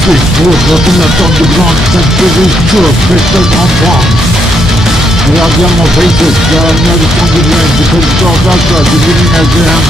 Ces pauvres donateurs de grande température pétale en froid. Regardez mon pays, car nous sommes de l'aide du corridor d'Alta du Ménagère.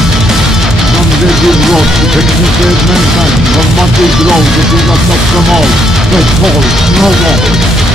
Comme des développes, techniques et même temps, romantique, drogue, des attaques de mort, pétrole, snowball.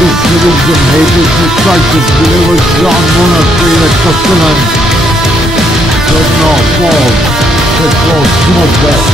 Haters religion, haters with crisis, delivers John sustenance. But no fall, that falls snowball.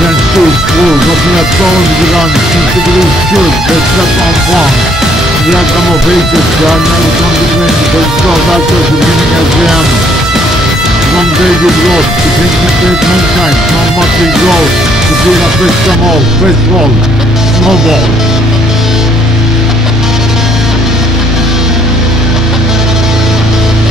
Then street full, looking at the gun, since the blue shoot, they slept on one. The outcome of on the because it's all back to the the end. We the thinking mankind, much we grow, to feel a fish them all, fish wall, snowball.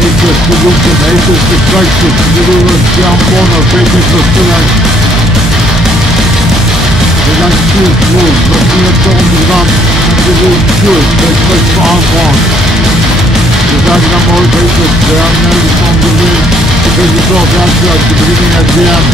Hatred, pollution, hatred, destruction, deliverance, down corner, faking for students. The shoot moves, looking at the on the gun, and the push for Antoine. The diagram motivated, they are nearly on the wing, because it's all outside, the beginning at the end.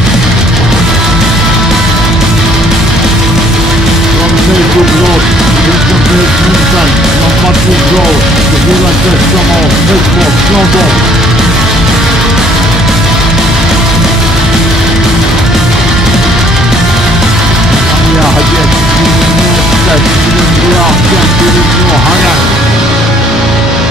From safety growth, incomplete moonshine, not much grow, the feel like there's some more, baseball, snowball.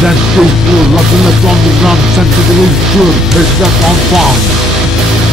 Full, rocking left on the ground, to the loose shoot, pissed left on.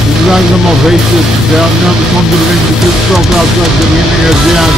The dragon of hatred, they are nervous on the the good stuff outside the beginning at the end.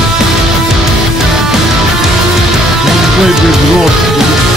Baby growth,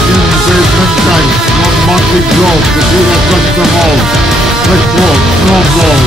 the basement time, not monthly growth, the that touch them all. Fresh wall, snowball.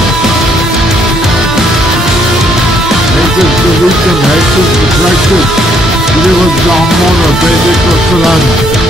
Haters the weekend, haters the crisis. Deliver the hormone, basic of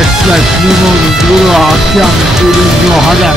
Esmek, limon, duru, akşam, ürün, yohalem.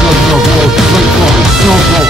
Sokol, sokol, sokol.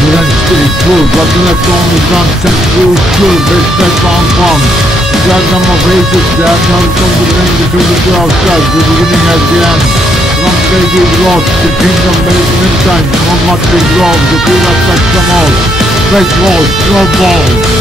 Gençlik bu, batına sonumuzdan sen uçur, besmek bam bam. Gerdan of ages, gerdan of the wind, because of the outside, the. Baby lost, the kingdom made in time, much big love, the that touch them all. Face wall, snowball.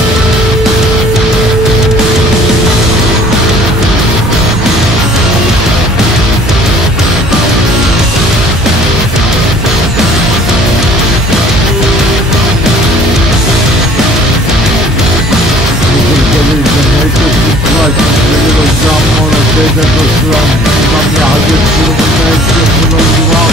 Thank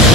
you.